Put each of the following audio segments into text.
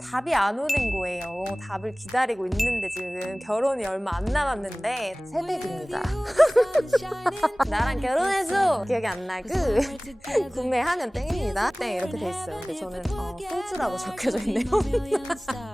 답이 안 오는 거예요. 답을 기다리고 있는데 지금 결혼이 얼마 안 남았는데 새댁입니다. 나랑 결혼해줘! 기억이 안 나고 구매하면 땡입니다. 땡 이렇게 돼 있어요. 근데 저는 어, 소주라고 적혀져 있네요.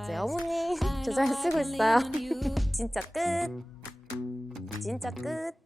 이제 어머니 저 잘 쓰고 있어요. 진짜 끝. 진짜 끝.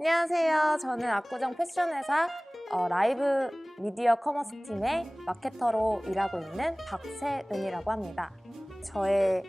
안녕하세요. 저는 압구정 패션회사 어, 라이브 미디어 커머스 팀의 마케터로 일하고 있는 박세은이라고 합니다. 저의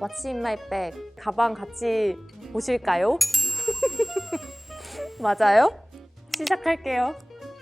What's in my bag 가방 같이 보실까요? 맞아요? 시작할게요.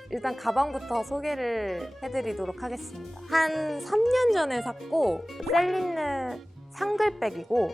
일단 가방부터 소개를 해드리도록 하겠습니다. 한 3년 전에 샀고 셀린느 상글백이고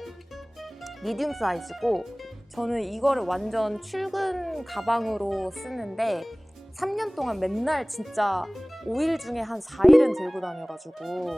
미디움 사이즈고 저는 이거를 완전 출근 가방으로 쓰는데 3년 동안 맨날 진짜 5일 중에 한 4일은 들고 다녀가지고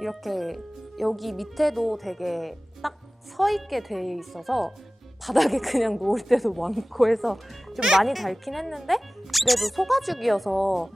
이렇게 여기 밑에도 되게 딱 서 있게 돼 있어서 바닥에 그냥 놓을 때도 많고 해서 좀 많이 닳긴 했는데 그래도 소가죽이어서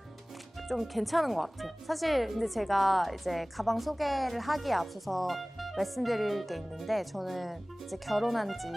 좀 괜찮은 것 같아요. 사실 근데 제가 이제 가방 소개를 하기에 앞서서 말씀드릴 게 있는데 저는 이제 결혼한 지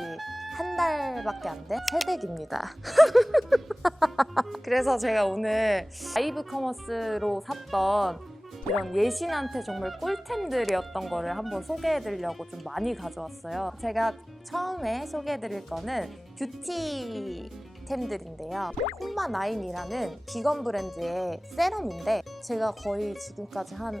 한 달밖에 안된 새댁입니다. 그래서 제가 오늘 라이브 커머스로 샀던 이런 예신한테 정말 꿀템들이었던 거를 한번 소개해드리려고 좀 많이 가져왔어요. 제가 처음에 소개해드릴 거는 뷰티 템들인데요. 콤마 나인이라는 비건 브랜드의 세럼인데 제가 거의 지금까지 한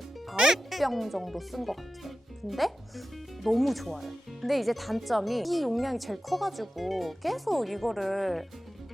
9병 정도 쓴 것 같아요. 근데 너무 좋아요. 근데 이제 단점이 이 용량이 제일 커가지고 계속 이거를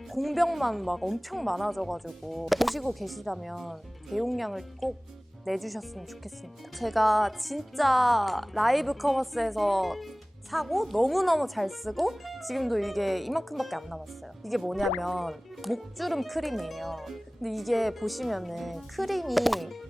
공병만 막 엄청 많아져가지고 보시고 계시다면 대용량을 꼭 내주셨으면 좋겠습니다. 제가 진짜 라이브 커머스에서 사고 너무너무 잘 쓰고 지금도 이게 이만큼밖에 안 남았어요. 이게 뭐냐면 목주름 크림이에요. 근데 이게 보시면은 크림이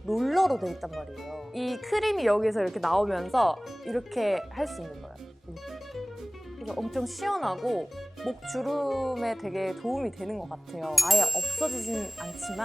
롤러로 돼 있단 말이에요. 이 크림이 여기서 이렇게 나오면서 이렇게 할 수 있는 거예요. 그래서 엄청 시원하고 목 주름에 되게 도움이 되는 것 같아요. 아예 없어지진 않지만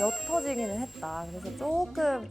옅어지기는 했다. 그래서 조금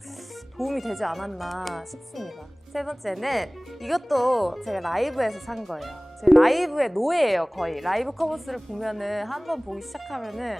도움이 되지 않았나 싶습니다. 세 번째는 이것도 제가 라이브에서 산 거예요. 제 라이브의 노예예요, 거의. 라이브 커머스를 보면은 한 번 보기 시작하면은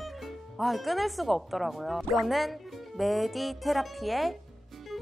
아, 끊을 수가 없더라고요. 이거는 메디 테라피의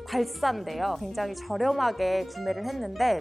발사인데요. 굉장히 저렴하게 구매를 했는데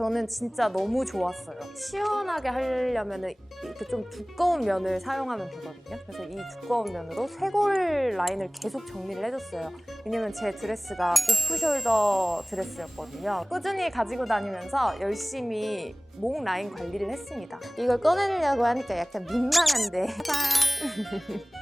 저는 진짜 너무 좋았어요. 시원하게 하려면 이렇게 좀 두꺼운 면을 사용하면 되거든요. 그래서 이 두꺼운 면으로 쇄골 라인을 계속 정리를 해줬어요. 왜냐면 제 드레스가 오프숄더 드레스였거든요. 꾸준히 가지고 다니면서 열심히 목 라인 관리를 했습니다. 이걸 꺼내려고 하니까 약간 민망한데. 짠!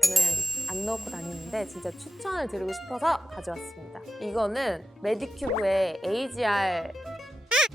저는 안 넣고 다니는데 진짜 추천을 드리고 싶어서 가져왔습니다. 이거는 메디큐브의 AGR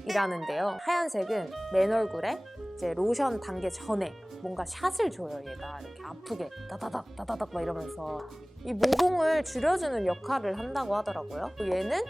이라는데요. 하얀색은 맨 얼굴에 이제 로션 단계 전에 뭔가 샷을 줘요, 얘가. 이렇게 아프게 따다닥 따다닥 막 이러면서 이 모공을 줄여주는 역할을 한다고 하더라고요. 얘는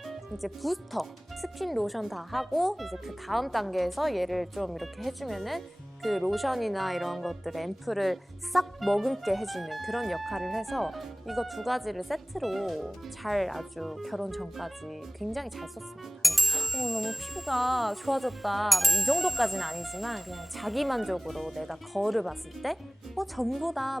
이제 부스터, 스킨 로션 다 하고 이제 그 다음 단계에서 얘를 좀 이렇게 해주면은 그 로션이나 이런 것들 앰플을 싹 머금게 해주는 그런 역할을 해서 이거 두 가지를 세트로 잘 아주 결혼 전까지 굉장히 잘 썼습니다. 어머 너무 피부가 좋아졌다. 이 정도까지는 아니지만 그냥 자기 만족으로 내가 거울을 봤을 때 어, 전보다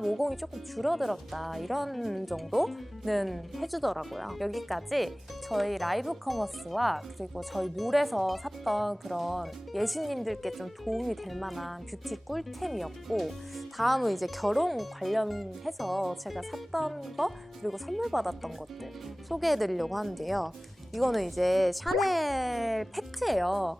모공이 조금 줄어들었다. 이런 정도는 해주더라고요. 여기까지 저희 라이브 커머스와 그리고 저희 몰에서 샀던 그런 예신님들께 좀 도움이 될 만한 뷰티 꿀템이었고 다음은 이제 결혼 관련해서 제가 샀던 거 그리고 선물 받았던 것들 소개해드리려고 하는데요 이거는 이제 샤넬 팩트예요.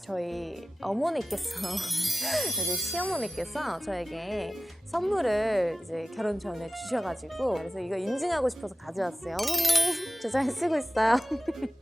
저희 어머니께서 이제 시어머니께서 저에게 선물을 이제 결혼 전에 주셔가지고 그래서 이거 인증하고 싶어서 가져왔어요. 어머니 저 잘 쓰고 있어요.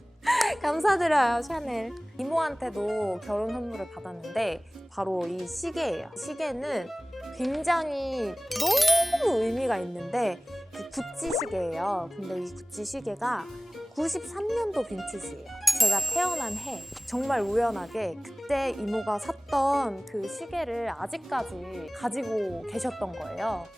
감사드려요 샤넬. 이모한테도 결혼 선물을 받았는데 바로 이 시계예요. 시계는 굉장히 너무 의미가 있는데 그 구찌 시계예요. 근데 이 구찌 시계가 93년도 빈티지예요. 제가 태어난 해 정말 우연하게 그때 이모가 샀던 그 시계를 아직까지 가지고 계셨던 거예요.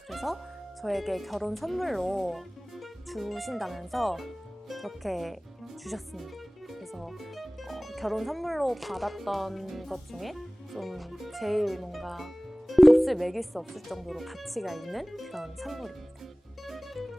그래서 저에게 결혼 선물로 주신다면서 그렇게 주셨습니다. 그래서 어, 결혼 선물로 받았던 것 중에 좀 제일 뭔가 값을 매길 수 없을 정도로 가치가 있는 그런 선물입니다.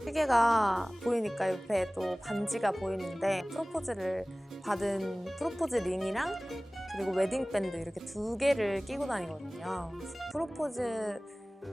시계가 보이니까 옆에 또 반지가 보이는데 프로포즈를 받은 프로포즈 링이랑 그리고 웨딩 밴드 이렇게 두 개를 끼고 다니거든요. 프로포즈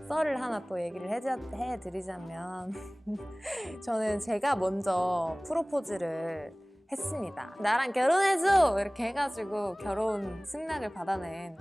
썰을 하나 또 얘기를 해드리자면 저는 제가 먼저 프로포즈를 했습니다. 나랑 결혼해줘! 이렇게 해가지고 결혼 승낙을 받아낸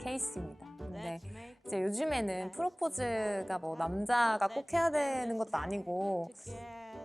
케이스입니다. 근데 이제 요즘에는 프로포즈가 뭐 남자가 꼭 해야 되는 것도 아니고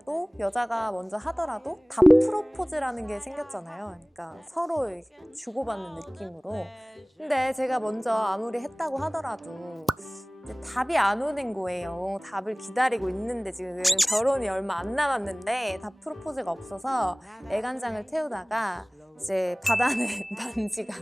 또 여자가 먼저 하더라도 다 프로포즈라는 게 생겼잖아요. 그러니까 서로 주고받는 느낌으로. 근데 제가 먼저 아무리 했다고 하더라도 답이 안 오는 거예요. 답을 기다리고 있는데 지금 결혼이 얼마 안 남았는데 다 프로포즈가 없어서 애간장을 태우다가 이제 받아낸 반지가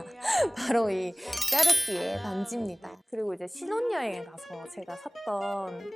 바로 이 까르띠에 반지입니다. 그리고 이제 신혼여행에 가서 제가 샀던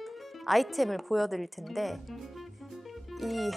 아이템을 보여드릴 텐데 이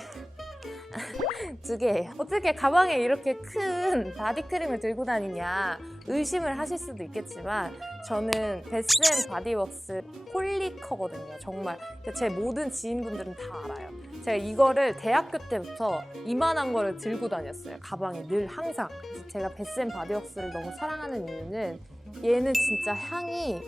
두 개예요. 어떻게 가방에 이렇게 큰 바디크림을 들고 다니냐 의심을 하실 수도 있겠지만 저는 베스앤 바디웍스 홀리커거든요. 정말 제 모든 지인분들은 다 알아요. 제가 이거를 대학교 때부터 이만한 거를 들고 다녔어요. 가방에 늘 항상. 제가 베스앤 바디웍스를 너무 사랑하는 이유는 얘는 진짜 향이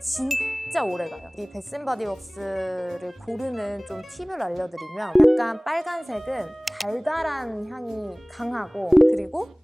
진짜 오래가요. 이 베스앤바디웍스를 고르는 좀 팁을 알려드리면 약간 빨간색은 달달한 향이 강하고 그리고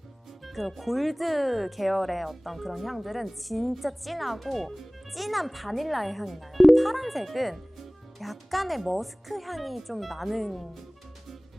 그 골드 계열의 어떤 그런 향들은 진짜 진하고 진한 바닐라의 향이 나요. 파란색은 약간의 머스크 향이 좀 나는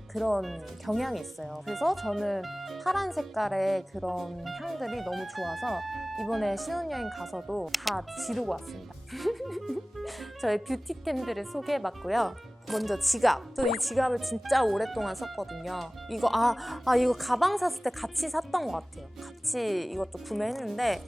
그런 경향이 있어요. 그래서 저는 파란 색깔의 그런 향들이 너무 좋아서 이번에 신혼여행 가서도 다 지르고 왔습니다. 저의 뷰티템들을 소개해봤고요. 먼저 지갑. 저 이 지갑을 진짜 오랫동안 썼거든요. 이거 아, 아 이거 가방 샀을 때 같이 샀던 것 같아요. 같이 이것도 구매했는데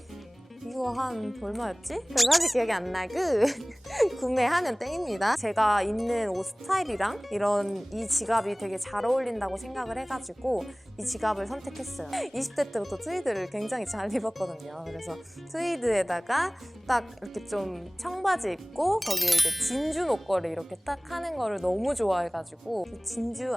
이거 한 얼마였지? 저 사실 기억이 안 나고 구매하면 땡입니다. 제가 입는 옷 스타일이랑 이런 이 지갑이 되게 잘 어울린다고 생각을 해가지고 이 지갑을 선택했어요. 20대 때부터 트위드를 굉장히 잘 입었거든요. 그래서 트위드에다가 딱 이렇게 좀 청바지 입고 거기에 이제 진주 목걸이 이렇게 딱 하는 거를 너무 좋아해가지고 이 진주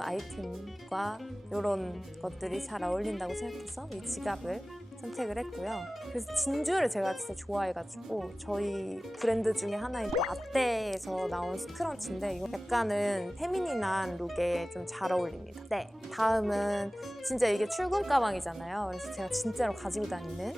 아이템과 이런 것들이 잘 어울린다고 생각해서 이 지갑을 선택을 했고요. 그래서 진주를 제가 진짜 좋아해가지고 저희 브랜드 중에 하나인 또 아떼에서 나온 스크런치인데 이거 약간은 페미닌한 룩에 좀 잘 어울립니다. 네, 다음은 진짜 이게 출근 가방이잖아요. 그래서 제가 진짜로 가지고 다니는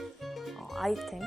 어, 아이템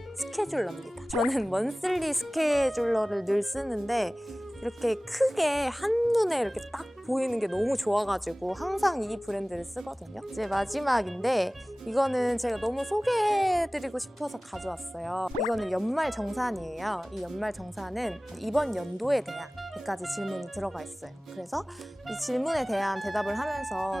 스케줄러입니다. 저는 먼슬리 스케줄러를 늘 쓰는데 이렇게 크게 한눈에 이렇게 딱 보이는 게 너무 좋아가지고 항상 이 브랜드를 쓰거든요. 이제 마지막인데 이거는 제가 너무 소개해드리고 싶어서 가져왔어요. 이거는 연말 정산이에요. 이 연말 정산은 이번 연도에 대한 100가지 질문이 들어가 있어요. 그래서 이 질문에 대한 대답을 하면서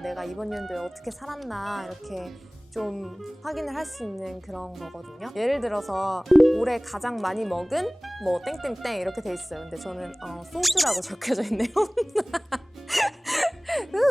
내가 이번 연도에 어떻게 살았나 이렇게 좀 확인을 할 수 있는 그런 거거든요. 예를 들어서 올해 가장 많이 먹은 뭐 땡땡땡 이렇게 돼 있어요. 근데 저는 어, 소주라고 적혀져 있네요.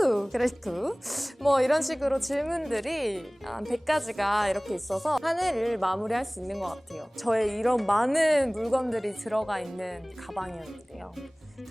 우, 그레이트. 뭐 이런 식으로 질문들이 한 100가지가 이렇게 있어서 한 해를 마무리할 수 있는 것 같아요. 저의 이런 많은 물건들이 들어가 있는 가방이었는데요.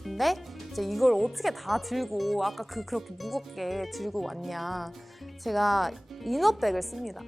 근데 이제 이걸 어떻게 다 들고 아까 그 그렇게 무겁게 들고 왔냐. 제가 이너백을 씁니다.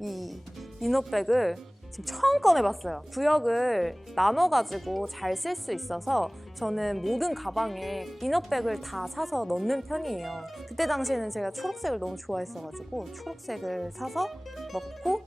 이 이너백을 지금 처음 꺼내봤어요. 구역을 나눠가지고 잘 쓸 수 있어서 저는 모든 가방에 이너백을 다 사서 넣는 편이에요. 그때 당시에는 제가 초록색을 너무 좋아했어가지고 초록색을 사서 넣고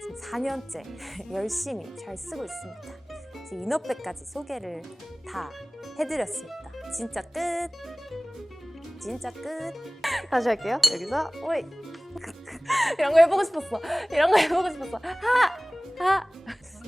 지금 4년째 열심히 잘 쓰고 있습니다. 이제 이너백까지 소개를 다 해드렸습니다. 진짜 끝! 진짜 끝! 다시 할게요. 여기서 오이! 이런 거 해보고 싶었어. 이런 거 해보고 싶었어. 하! 하!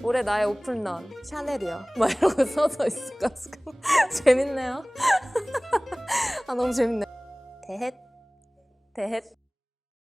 올해 나의 오픈런 샤넬이요. 막 이러고 써져 있어가지고 재밌네요. 아 너무 재밌네. 대헷 대헷